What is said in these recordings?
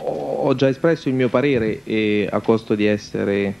ho già espresso il mio parere e a costo di essere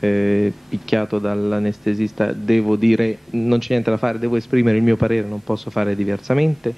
eh, picchiato dall'anestesista devo dire non c'è niente da fare, devo esprimere il mio parere, non posso fare diversamente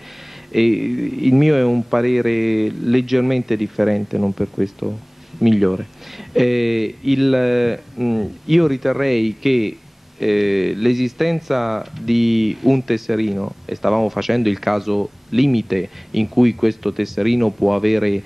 e il mio è un parere leggermente differente, non per questo migliore. Eh, il, mh, io riterrei che eh, l'esistenza di un tesserino, e stavamo facendo il caso limite in cui questo tesserino può avere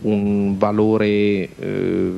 un valore eh,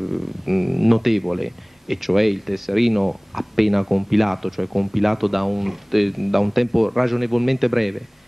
notevole, e cioè il tesserino appena compilato, cioè compilato da un, eh, da un tempo ragionevolmente breve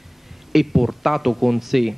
e portato con sé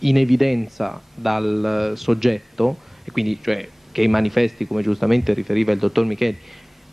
in evidenza dal soggetto, e quindi cioè, che manifesti, come giustamente riferiva il dottor Micheli,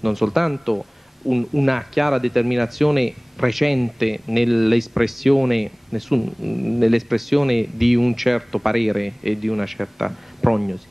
non soltanto un, una chiara determinazione recente nell'espressione, nessun, nell'espressione di un certo parere e di una certa prognosi,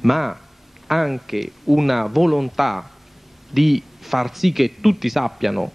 ma anche una volontà di far sì che tutti sappiano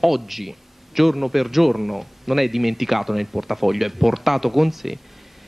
oggi, giorno per giorno, non è dimenticato nel portafoglio, è portato con sé.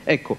Ecco,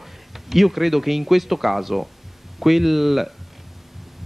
io credo che in questo caso quel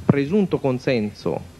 presunto consenso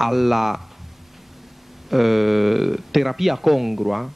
alla eh, terapia congrua,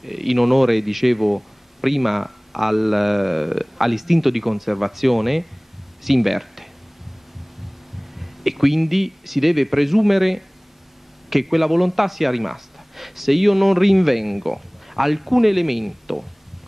eh, in onore, dicevo prima, al, eh, all'istinto di conservazione, si inverte. E quindi si deve presumere che quella volontà sia rimasta. Se io non rinvengo alcun elemento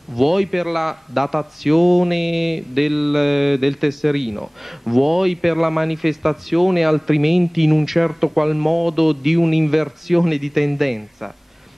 vuoi per la datazione del, del, tesserino, vuoi per la manifestazione altrimenti in un certo qual modo di un'inversione di tendenza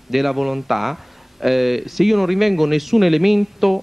della volontà, eh, se io non rinvengo nessun elemento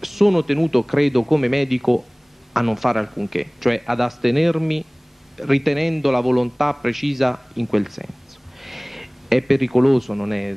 sono tenuto, credo, come medico a non fare alcunché, cioè ad astenermi ritenendo la volontà precisa in quel senso. È pericoloso, non è...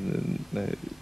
Eh,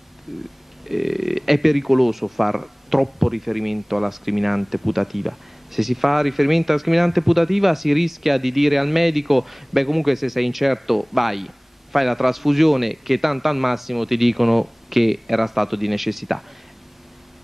eh, è pericoloso far troppo riferimento alla scriminante putativa. Se si fa riferimento alla scriminante putativa si rischia di dire al medico, beh comunque se sei incerto vai, fai la trasfusione che tanto al massimo ti dicono che era stato di necessità.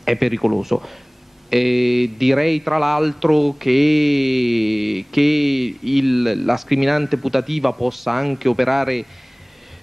È pericoloso. E direi tra l'altro che, che il, la scriminante putativa possa anche operare,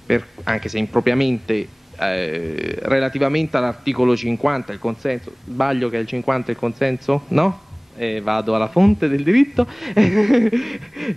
per, anche se impropriamente, eh, relativamente all'articolo 50, il consenso, sbaglio che è il 50 il consenso? No? Eh, vado alla fonte del diritto,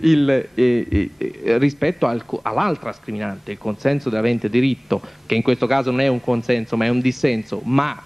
il, eh, eh, eh, rispetto al, all'altra scriminante, il consenso dell'avente diritto, che in questo caso non è un consenso ma è un dissenso, ma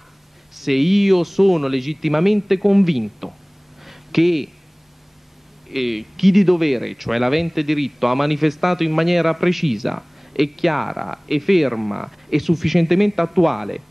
se io sono legittimamente convinto che eh, chi di dovere, cioè l'avente diritto, ha manifestato in maniera precisa e chiara e ferma e sufficientemente attuale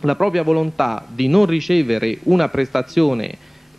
la propria volontà di non ricevere una prestazione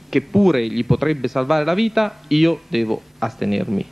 che pure gli potrebbe salvare la vita, io devo astenermi.